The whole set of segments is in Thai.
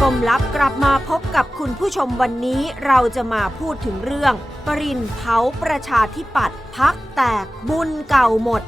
กลมลับกลับมาพบกับคุณผู้ชมวันนี้เราจะมาพูดถึงเรื่อง ปรินเผาประชาธิปัตย์พักแตกบุญเก่าหมด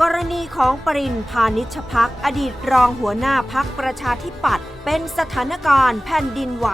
กรณีของปรินพานิชพัก อดีตรองหัวหน้าพักประชาธิปัตย์เป็นสถานการณ์แผ่นดินไหว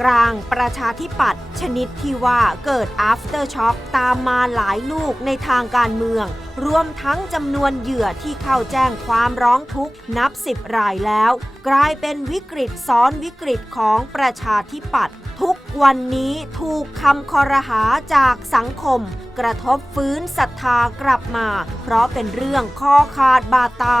กลางประชาธิปัตย์ชนิดที่ว่าเกิด after shock ตามมาหลายลูกในทางการเมือง รวมทั้งจำนวนเหยื่อที่เข้าแจ้งความร้องทุกข์นับสิบรายแล้ว กลายเป็นวิกฤตซ้อนวิกฤตของประชาธิปัตย์ทุกวันนี้ถูกคำคอรหาจากสังคม กระทบฟื้นศรัทธากลับมา เพราะเป็นเรื่องข้อขาดบาดตา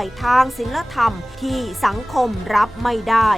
ยทางศิลธรรมที่สังคมรับไม่ได้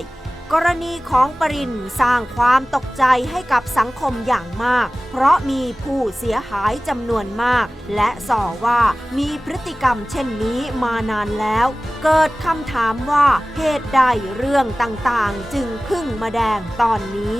กรณีของปรินสร้างความตกใจให้กับสังคมอย่างมาก เพราะมีผู้เสียหายจำนวนมาก และส่อว่ามีพฤติกรรมเช่นนี้มานานแล้ว เกิดคำถามว่าเหตุใดเรื่องต่างๆ จึงพึ่งมาแดงตอนนี้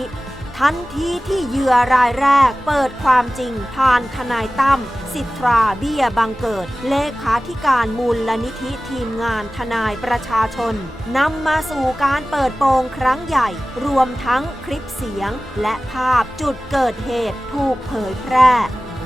ทันทีที่เหยื่อรายแรกเปิดความจริงผ่านทนายตั้มสิทธราเบี้ยบังเกิด เลขาธิการมูลลนิธิทีมงานทนายประชาชนนำมาสู่การเปิดโปงครั้งใหญ่ รวมทั้งคลิปเสียงและภาพจุดเกิดเหตุถูกเผยแพร่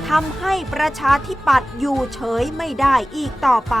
ทำให้ประชาธิปัตย์อยู่เฉยไม่ได้อีกต่อไป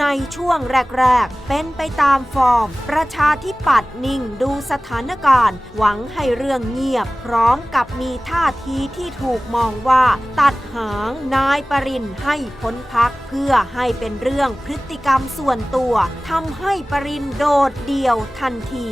ในช่วงแรก ๆ เป็นไปตามฟอร์ม ประชาธิปัตย์นิ่งดูสถานการณ์ หวังให้เรื่องเงียบ พร้อมกับมีท่าทีที่ถูกมองว่า ตัดหางนายปรินให้พ้นพักเพื่อให้เป็นเรื่องพฤติกรรมส่วนตัวทำให้ปรินโดดเดี่ยวทันที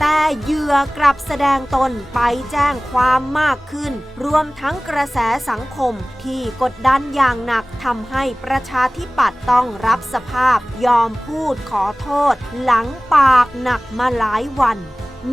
แต่เหยื่อกลับแสดงตนไปแจ้งความมากขึ้น รวมทั้งกระแสสังคมที่กดดันอย่างหนักทำให้ประชาธิปัตย์ต้องรับสภาพ ยอมพูดขอโทษ หลังปากหนักมาหลายวัน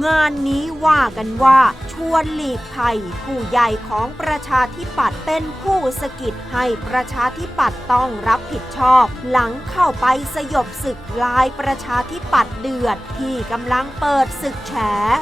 งานนี้ว่ากันว่าชวนหลีกภัยผู้ใหญ่ของประชาธิปัตย์เป็นผู้สะกิดให้ประชาธิปัตย์ต้องรับผิดชอบ หลังเข้าไปสยบศึกลายประชาธิปัตย์เดือด ที่กำลังเปิดศึกแฉ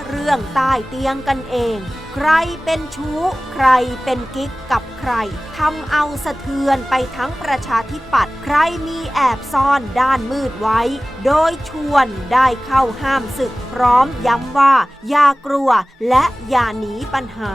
เรื่องใต้เตียงกันเอง ใครเป็นชู้ ใครเป็นกิ๊กกับใครทำเอาสะเทือนไปทั้งประชาธิปัตย์ รมีแอบซ่อนด้านมืดไว้ โดยชวนได้เข้าห้ามศึกพร้อมย้ำว่า อย่ากลัวและอย่าหนีปัญหา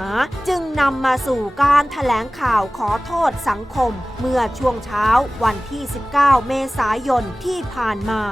จึงนำมาสู่การถแถลงข่าวขอโทษสังคม เมื่อช่วงเช้าวันที่ 19 เมษายนที่ผ่านมา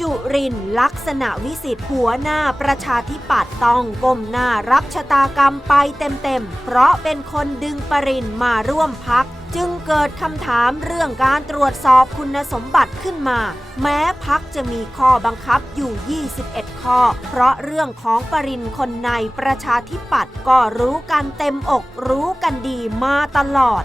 จุรินลักษณะวิสิทธิ์หัวหน้าประชาธิปัตย์ต้องก้มหน้ารับชะตากรรมไปเต็มๆ เพราะเป็นคนดึงปรินมาร่วมพัก จึงเกิดคำถามเรื่องการตรวจสอบคุณสมบัติขึ้นมา แม้พักจะมีข้อบังคับอยู่ 21 ข้อ เพราะเรื่องของปรินคนในประชาธิปัตย์ก็รู้กันเต็มอกรู้กันดีมาตลอด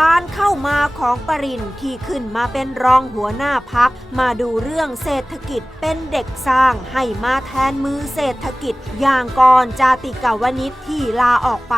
การเข้ามาของปรินที่ขึ้นมาเป็นรองหัวหน้าพัก มาดูเรื่องเศรษฐกิจเป็นเด็กสร้างให้มาแทนมือเศรษฐกิจ อย่างกรจาติกาวนิชที่ลาออกไป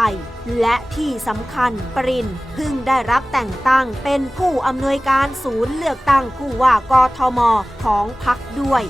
และที่สำคัญปรินเพิ่งได้รับแต่งตั้งเป็นผู้อำนวยการศูนย์เลือกตั้งผู้ว่ากทมของพักด้วย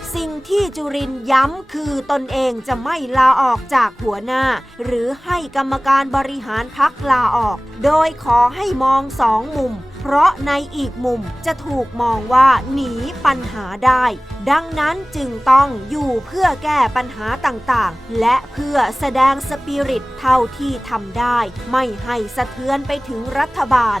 สิ่งที่จุรินย้ำคือตนเองจะไม่ลาออกจากหัวหน้า หรือให้กรรมการบริหารพักลาออก โดยขอให้มองสองมุม เพราะในอีกมุมจะถูกมองว่าหนีปัญหาได้ ดังนั้นจึงต้องอยู่เพื่อแก้ปัญหาต่างๆ และเพื่อแสดงสปิริตเท่าที่ทำได้ ไม่ให้สะเทือนไปถึงรัฐบาล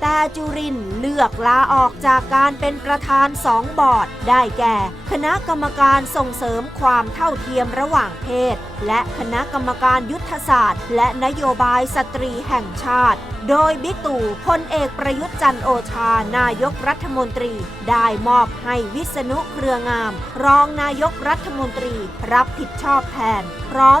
แต่จุรินเลือกลาออกจากการเป็นประธานสองบอร์ด ได้แก่ คณะกรรมการส่งเสริมความเท่าเทียมระหว่างเพศ และคณะกรรมการยุทธศาสตร์ และนโยบายสตรีแห่งชาติ โดยบิ๊กตู่พลเอกประยุทธ์จันโอชา นายกรัฐมนตรี ได้มอบให้วิษณุเครืองาม รองนายกรัฐมนตรี รับผิดชอบแทน พร้อม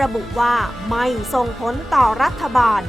ระบุว่าไม่ส่งผลต่อรัฐบาล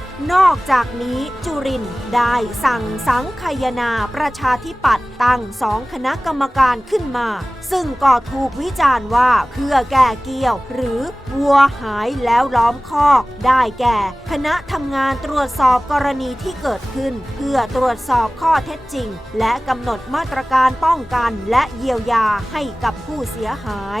นอกจากนี้จุรินได้สั่งสังคายนาประชาธิปัตย์ตั้งสองคณะกรรมการขึ้นมา ซึ่งก็ถูกวิจารณ์ว่าเพื่อแก้เกี่ยว หรือวัวหายแล้วล้อมคอก ได้แก่ คณะทำงานตรวจสอบกรณีที่เกิดขึ้น เพื่อตรวจสอบข้อเท็จจริง และกำหนดมาตรการป้องกันและเยียวยาให้กับผู้เสียหาย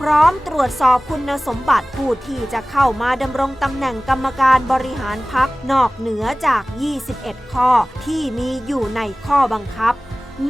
พร้อมตรวจสอบคุณสมบัติผู้ที่จะเข้ามาดำรงตำแหน่งกรรมการบริหารพักนอกเหนือจาก 21 ข้อที่มีอยู่ในข้อบังคับ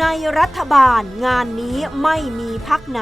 ในรัฐบาลงานนี้ไม่มีพักไหน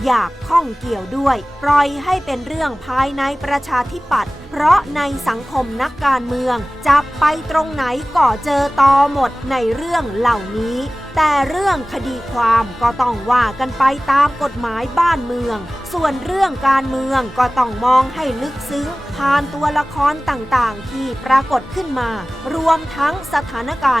อยากข้องเกี่ยวด้วย ปล่อยให้เป็นเรื่องภายในประชาธิปัตย์ เพราะในสังคมนักการเมืองจับไปตรงไหนก็เจอตอหมดในเรื่องเหล่านี้ แต่เรื่องคดีความก็ต้องว่ากันไปตามกฎหมายบ้านเมือง ส่วนเรื่องการเมืองก็ต้องมองให้ลึกซึ้ง ผ่านตัวละครต่างๆ ที่ปรากฏขึ้นมา รวมทั้งสถานการ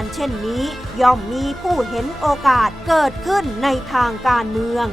ณ์เช่นนี้ ย่อมมีผู้เห็นโอกาสเกิดขึ้นในทางการเมือง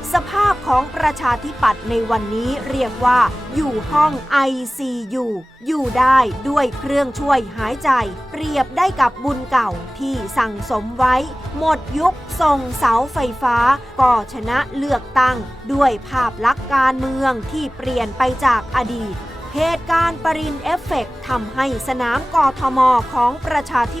สภาพของประชาธิปัตย์ในวันนี้เรียกว่า อยู่ห้อง ICU อยู่ได้ด้วยเครื่องช่วยหายใจ เปรียบได้กับบุญเก่าที่สั่งสมไว้ หมดยุคส่งเสาไฟฟ้าก็ชนะเลือกตั้ง ด้วยภาพลักษณ์การเมืองที่เปลี่ยนไปจากอดีต เหตุการณ์ปรินเอฟเฟกต์ทำให้สนามกทมของประชาธิ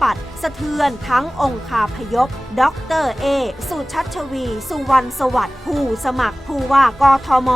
ปัตย์สะเทือนทั้งองคาพยพด็อกเตอร์เอ สุชัชวี สุวรรณสวัสดิ์ผู้สมัครผู้ว่ากทม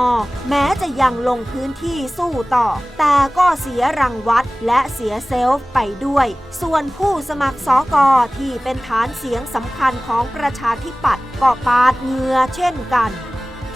แม้จะยังลงพื้นที่สู้ต่อ แต่ก็เสียรังวัดและเสียเซลฟ์ไปด้วย ส่วนผู้สมัครสอกอที่เป็นฐานเสียงสำคัญของประชาธิปัตย์ก็ปาดเหงื่อเช่นกัน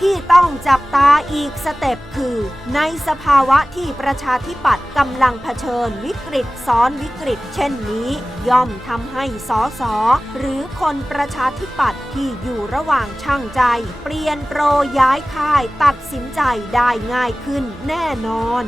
ที่ต้องจับตาอีกสเต็ปคือ ในสภาวะที่ประชาธิปัตย์กำลังเผชิญวิกฤตซ้อนวิกฤต เช่นนี้ ย่อมทำให้สอสอหรือคนประชาธิปัตย์ที่อยู่ระหว่างช่างใจ เปลี่ยนโปรย้ายค่ายตัดสินใจได้ง่ายขึ้นแน่นอน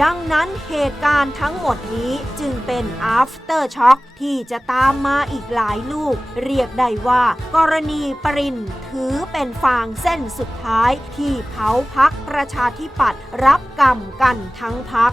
ดังนั้นเหตุการณ์ทั้งหมดนี้จึงเป็น after shock ที่จะตามมาอีกหลายลูก เรียกได้ว่า กรณีปรินถือเป็นฟางเส้นสุดท้าย ที่เผาพักประชาธิปัตย์รับกรรมกันทั้งพัก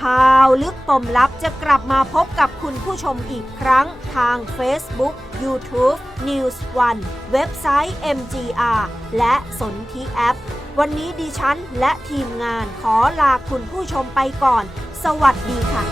ข่าวลึกปมลับจะกลับมาพบกับคุณผู้ชมอีกครั้งทาง Facebook YouTube News One เว็บไซต์ MGR และสนธิแอป วันนี้ดิฉันและทีมงานขอลาคุณผู้ชมไปก่อน สวัสดีค่ะ